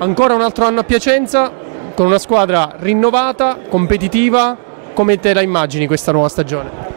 ancora un altro anno a Piacenza con una squadra rinnovata, competitiva, come te la immagini questa nuova stagione?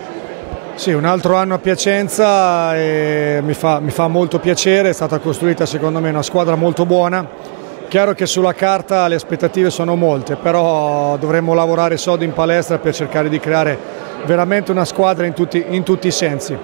Sì, un altro anno a Piacenza e mi fa, mi fa molto piacere, è stata costruita secondo me una squadra molto buona. Chiaro che sulla carta le aspettative sono molte, però dovremmo lavorare sodo in palestra per cercare di creare veramente una squadra in tutti, in tutti i sensi.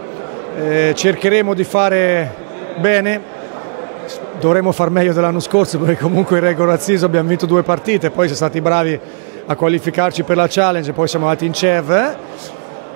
Eh, cercheremo di fare bene, dovremmo far meglio dell'anno scorso perché comunque in regular season abbiamo vinto due partite, poi siamo stati bravi a qualificarci per la challenge, poi siamo andati in CEV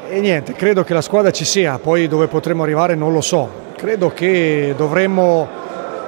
e niente, credo che la squadra ci sia, poi dove potremo arrivare non lo so. Credo che dovremmo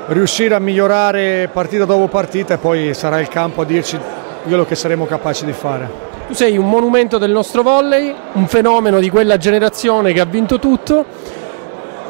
riuscire a migliorare partita dopo partita e poi sarà il campo a dirci quello che saremo capaci di fare. Tu sei un monumento del nostro volley, un fenomeno di quella generazione che ha vinto tutto.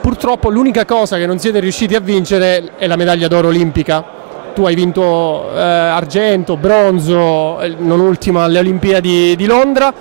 Purtroppo l'unica cosa che non siete riusciti a vincere è la medaglia d'oro olimpica. Tu hai vinto eh, argento, bronzo, eh, non ultima alle Olimpiadi di Londra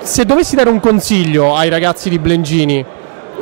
se dovessi dare un consiglio ai ragazzi di Blengini,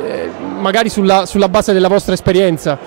eh, magari sulla, sulla, base della vostra esperienza.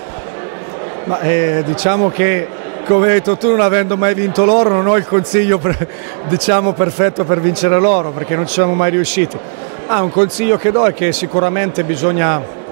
Ma, eh, diciamo che come hai detto tu non avendo mai vinto l'oro non ho il consiglio per, diciamo, perfetto per vincere l'oro perché non ci siamo mai riusciti. Ah, un consiglio che do è che sicuramente bisogna,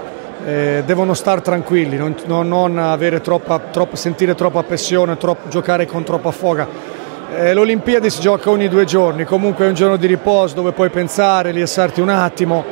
eh, devono stare tranquilli, non, non, troppa, troppa, sentire troppa pressione, troppo, giocare con troppa foga eh, L'Olimpiadi si gioca ogni due giorni, comunque è un giorno di riposo dove puoi pensare, rilassarti un attimo,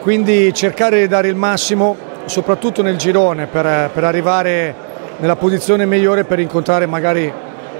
quindi cercare di dare il massimo soprattutto nel girone per, per arrivare nella posizione migliore per incontrare magari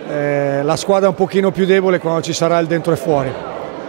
eh, la squadra un pochino più debole quando ci sarà il dentro e fuori.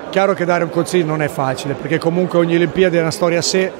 Chiaro che dare un consiglio non è facile perché comunque ogni Olimpiadi è una storia a sé,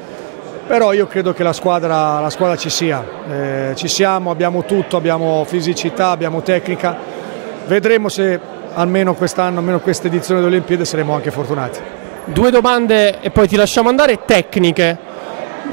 però io credo che la squadra, la squadra ci sia, eh, ci siamo, abbiamo tutto, abbiamo fisicità, abbiamo tecnica vedremo se almeno quest'anno, almeno questa edizione delle Olimpiadi saremo anche fortunati. Due domande e poi ti lasciamo andare, tecniche.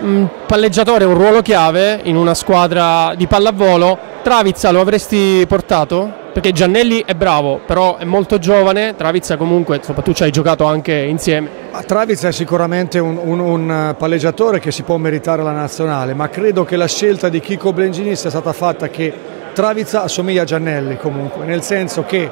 Un palleggiatore un ruolo chiave in una squadra di pallavolo. Travizza lo avresti portato? Perché Giannelli è bravo, però è molto giovane. Travizza comunque, tu ci hai giocato anche insieme. Travizza è sicuramente un, un, un, palleggiatore che si può meritare la nazionale, ma credo che la scelta di Chico Blengini sia stata fatta che Travizza assomiglia a Giannelli comunque, nel senso che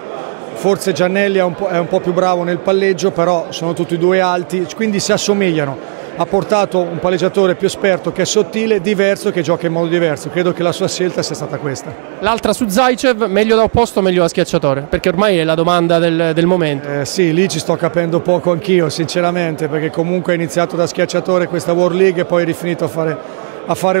forse Giannelli è un, è un po' più bravo nel palleggio, però sono tutti due alti, quindi si assomigliano ha portato un palleggiatore più esperto che è sottile, diverso, che gioca in modo diverso. Credo che la sua scelta sia stata questa. L'altra su Zaicev, meglio da opposto o meglio da schiacciatore? Perché ormai è la domanda del, del momento. Eh, sì, lì ci sto capendo poco anch'io, sinceramente, perché comunque è iniziato da schiacciatore questa World League e poi è rifinito a fare, a fare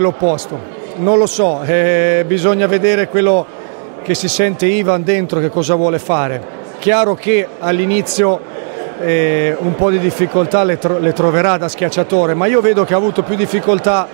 l'opposto non lo so, eh, bisogna vedere quello che si sente Ivan dentro, che cosa vuole fare. Chiaro che all'inizio eh, un po' di difficoltà le, tro le, troverà da schiacciatore, ma io vedo che ha avuto più difficoltà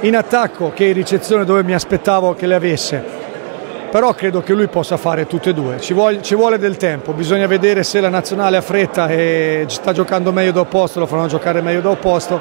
in attacco che in ricezione dove mi aspettavo che le avesse. Però credo che lui possa fare tutte e due, ci vuole, ci vuole del tempo, bisogna vedere se la nazionale ha fretta e sta giocando meglio da opposto, lo faranno giocare meglio da opposto,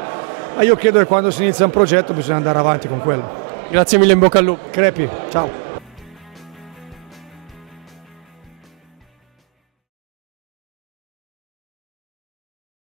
ma io credo che quando si inizia un progetto bisogna andare avanti con quello. Grazie mille, in bocca al lupo. Crepi, ciao.